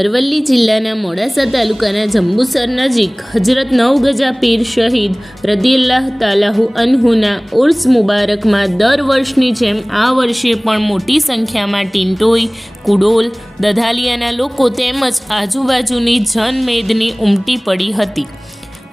અરવલ્લી જિલ્લાના મોડાસા તાલુકાના જંબુસર નજીક હજરત નવ ગજા પીર શહીદ રદિલ્લાહ તાલાહુ અનહુના ઉર્સ મુબારકમાં દર વર્ષની જેમ આ વર્ષે પણ મોટી સંખ્યામાં ટિન્ટોઈ કુડોલ, દધાલિયાના લોકો તેમજ આજુબાજુની જનમેદની ઉમટી પડી હતી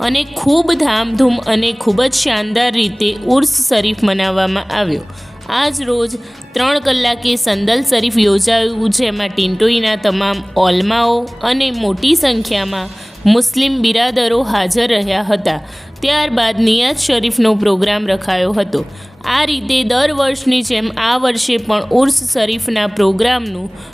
અને ખૂબ ધામધૂમ અને ખૂબ જ શાનદાર રીતે ઉર્સ શરીફ મનાવવામાં આવ્યો. આજ રોજ ત્રણ કલાકે સંદલ શરીફ યોજાયું, જેમાં ટિન્ટોઈના તમામ ઓલમાઓ અને મોટી સંખ્યામાં મુસ્લિમ બિરાદરો હાજર રહ્યા હતા. ત્યારબાદ નિયાઝ શરીફનો પ્રોગ્રામ રખાયો હતો. આ રીતે દર વર્ષની જેમ આ વર્ષે પણ ઉર્સ શરીફના પ્રોગ્રામનું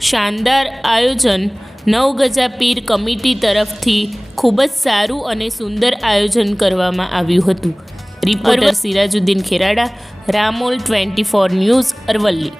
શાનદાર આયોજન નવ ગજા પીર કમિટી તરફથી ખૂબ જ સારું અને સુંદર આયોજન કરવામાં આવ્યું હતું. Reporter Sirajuddin Kherada Ramol twenty four news Aravalli.